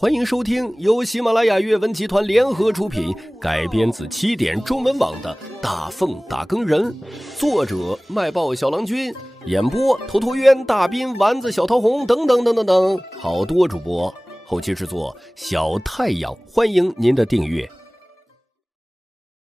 欢迎收听由喜马拉雅阅文集团联合出品，改编自起点中文网的《大奉打更人》，作者卖报小郎君，演播头陀渊、大斌、丸子、小桃红等等等等等，好多主播，后期制作小太阳，欢迎您的订阅。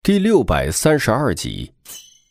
第六百三十二集，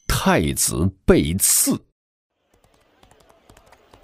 太子被刺。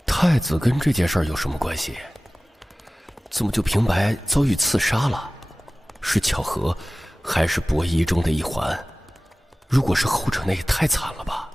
太子跟这件事儿有什么关系？怎么就平白遭遇刺杀了？是巧合，还是博弈中的一环？如果是后者，那也太惨了吧！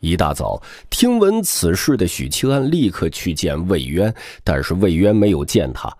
一大早听闻此事的许清安立刻去见魏渊，但是魏渊没有见他，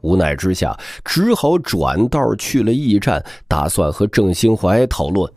无奈之下只好转道去了驿站，打算和郑兴怀讨论。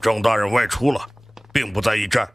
郑大人外出了，并不在驿站。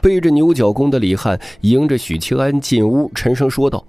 背着牛角弓的李汉迎着许清安进屋，沉声说道。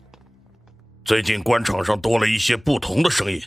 最近官场上多了一些不同的声音，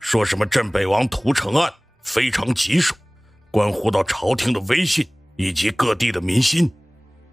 说什么镇北王屠城案非常棘手，关乎到朝廷的威信以及各地的民心，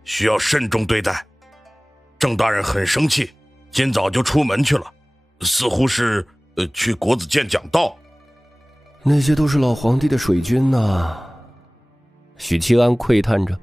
需要慎重对待。郑大人很生气，今早就出门去了，似乎是呃去国子监讲道。那些都是老皇帝的水军呐。许七安喟叹着。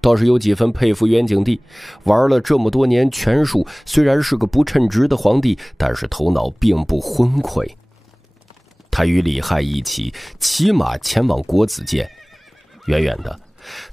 倒是有几分佩服袁景帝，玩了这么多年权术，虽然是个不称职的皇帝，但是头脑并不昏聩。他与李亥一起骑马前往国子监，远远的，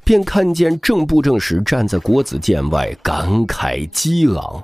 便看见正部正史站在国子监外，感慨激昂：“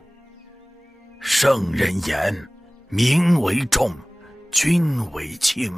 圣人言，民为重，君为轻。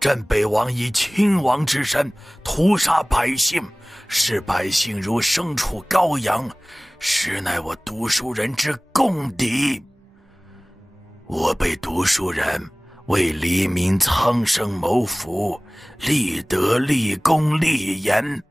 镇北王以亲王之身屠杀百姓。”视百姓如牲畜羔羊，实乃我读书人之共敌。我辈读书人为黎民苍生谋福，立德、立功、立言。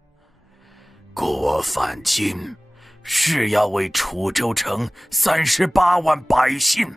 故我反京，是要为楚州城三十八万百姓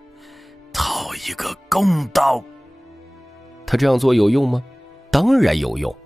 讨一个公道。他这样做有用吗？当然有用。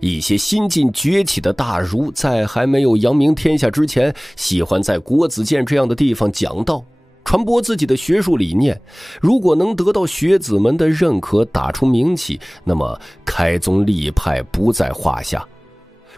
一些新晋崛起的大儒，在还没有扬名天下之前，喜欢在国子监这样的地方讲道，传播自己的学术理念。如果能得到学子们的认可，打出名气，那么开宗立派不在话下。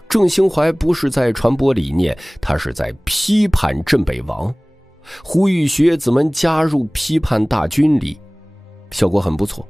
郑兴怀不是在传播理念，他是在批判镇北王，呼吁学子们加入批判大军里，效果很不错。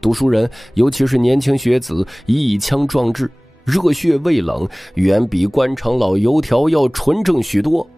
读书人，尤其是年轻学子，一腔壮志，热血未冷，远比官场老油条要纯正许多。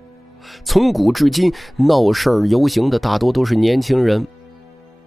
从古至今，闹事儿游行的大多都是年轻人。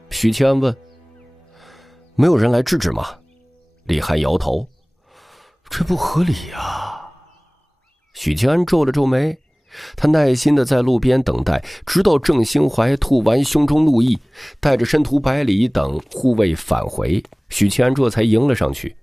许七安问：“没有人来制止吗？”李汉摇头：“这不合理呀。”许七安皱了皱眉。他耐心的在路边等待，直到郑兴怀吐完胸中怒意，带着申屠百里等护卫返回，许七安这才迎了上去。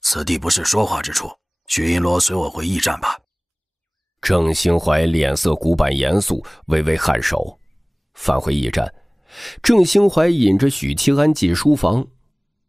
此地不是说话之处，许银罗随我回驿站吧。郑兴怀脸色古板严肃，微微颔首，返回驿站。郑兴怀引着许七安进书房，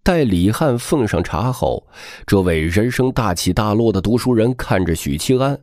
待李汉奉上茶后，这位人生大起大落的读书人看着许七安。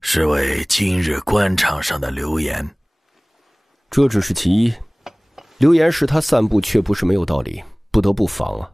是为今日官场上的流言，这只是其一。流言是他散布，却不是没有道理，不得不防啊。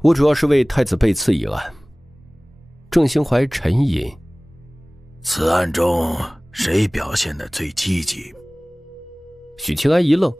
我主要是为太子被刺一案。郑兴怀沉吟。此案中谁表现的最积极？许清安一愣。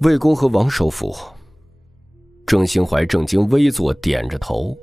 魏公和王首府。郑兴怀正襟危坐，点着头。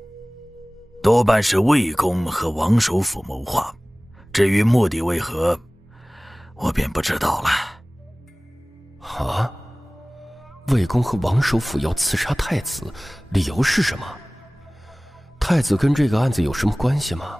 多半是魏公和王首府谋划，至于目的为何，我便不知道了。啊！魏公和王首府要刺杀太子，理由是什么？太子跟这个案子有什么关系吗？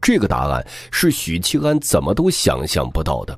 这个答案是许七安怎么都想象不到的。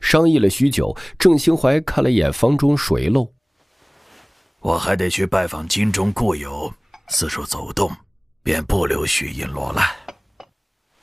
商议了许久，郑兴怀看了一眼房中水漏，我还得去拜访京中故友，四处走动。便不留许银罗了。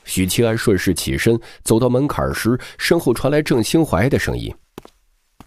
许七安顺势起身，走到门槛时，身后传来郑兴怀的声音：“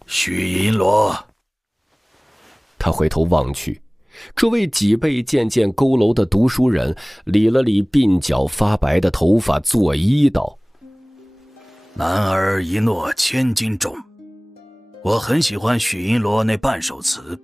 许银罗。”他回头望去，这位脊背渐渐佝偻的读书人理了理鬓角发白的头发，作揖道：“男儿一诺千金重。我很喜欢许银罗那半首词。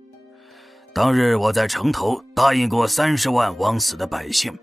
当日我在城头答应过三十万枉死的百姓，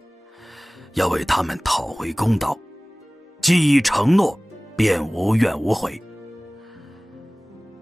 要为他们讨回公道。既已承诺，便无怨无悔。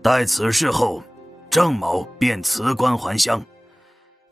待此事后，郑某便辞官还乡，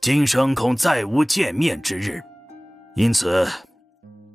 今生恐再无见面之日，因此，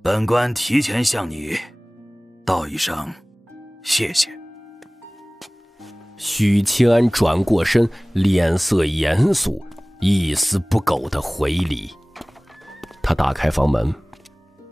本官提前向你道一声谢谢。许七安转过身，脸色严肃，一丝不苟的回礼。他打开房门，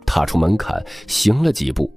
踏出门槛，行了几步，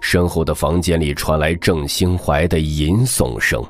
身后的房间里传来郑兴怀的吟诵声。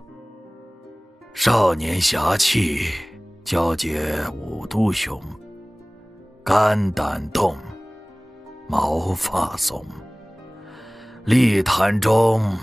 少年侠气，交结五都雄。肝胆动，毛发松。立坛中，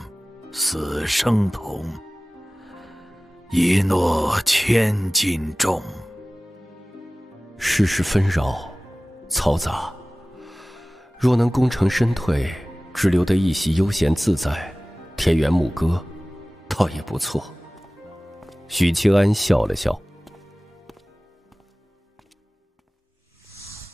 死生同。一诺千金重。世事纷扰，嘈杂。若能功成身退，只留得一席悠闲自在，田园牧歌，倒也不错。许清安笑了笑。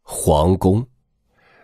皇宫，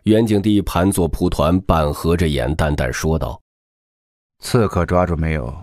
袁景帝盘坐蒲团，半合着眼，淡淡说道：“刺客抓住没有？”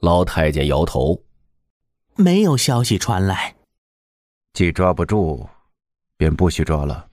老太监摇头：“没有消息传来。”既抓不住，便不许抓了。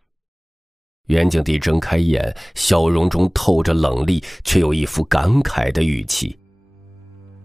袁景帝睁开眼，笑容中透着冷厉，却有一副感慨的语气。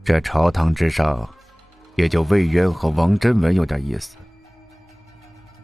这朝堂之上，也就魏渊和王真文有点意思，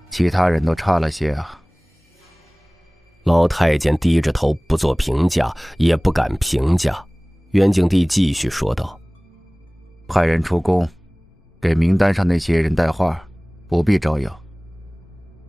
其他人都差了些啊。老太监低着头不做评价，也不敢评价。袁景帝继续说道：“派人出宫，给名单上那些人带话，不必招摇，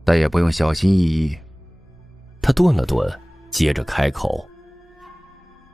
但也不用小心翼翼。”他顿了顿，接着开口：“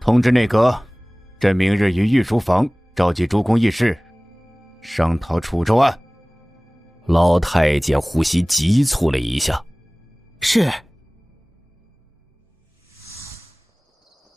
通知内阁，朕明日于御书房。”召集诸公议事，商讨楚州案。老太监呼吸急促了一下。是。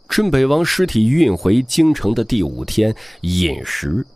镇北王尸体运回京城的第五天寅时，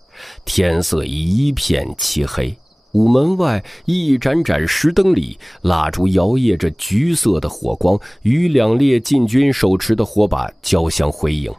天色一片漆黑。午门外一盏盏石灯里，蜡烛摇曳着橘色的火光，与两列禁军手持的火把交相辉映。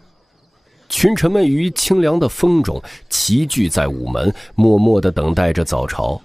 群臣们于清凉的风中齐聚在午门，默默的等待着早朝。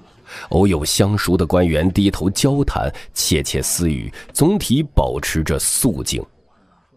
偶有相熟的官员低头交谈，窃窃私语，总体保持着肃静。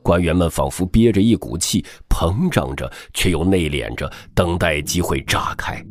官员们仿佛憋着一股气，膨胀着，却又内敛着，等待机会炸开。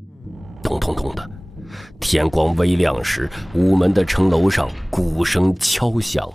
咚咚咚的，天光微亮时，午门的城楼上鼓声敲响。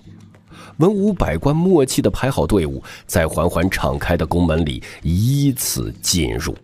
文武百官默契的排好队伍，在缓缓敞开的宫门里依次进入。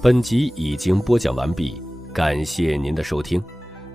本集已经播讲完毕，感谢您的收听。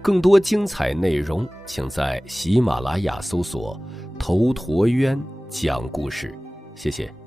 更多精彩内容，请在喜马拉雅搜索“头陀渊讲故事”。谢谢。